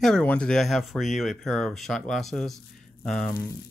Hey everyone, today I have for you a pair of shot glasses. Um,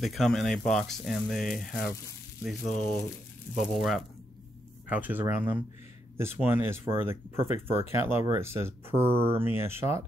they come in a box and they have these little bubble wrap pouches around them. This one is for the perfect for a cat lover. It says purr me a shot.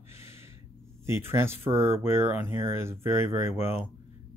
The transfer ware on here is very, very well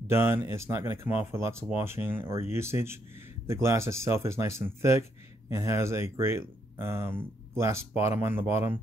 done. It's not going to come off with lots of washing or usage. The glass itself is nice and thick and has a great um, glass bottom on the bottom.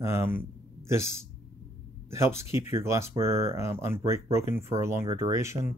Um, this helps keep your glassware um, unbroken for a longer duration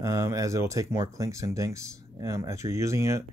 um, as it will take more clinks and dinks um, as you're using it.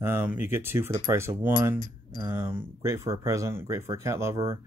Um, you get two for the price of one. Um, great for a present, great for a cat lover.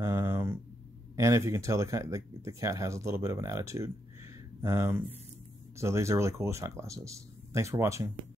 Um, and if you can tell, the the, the, cat has a little bit of an attitude. so these are really cool shot glasses. Thanks for watching.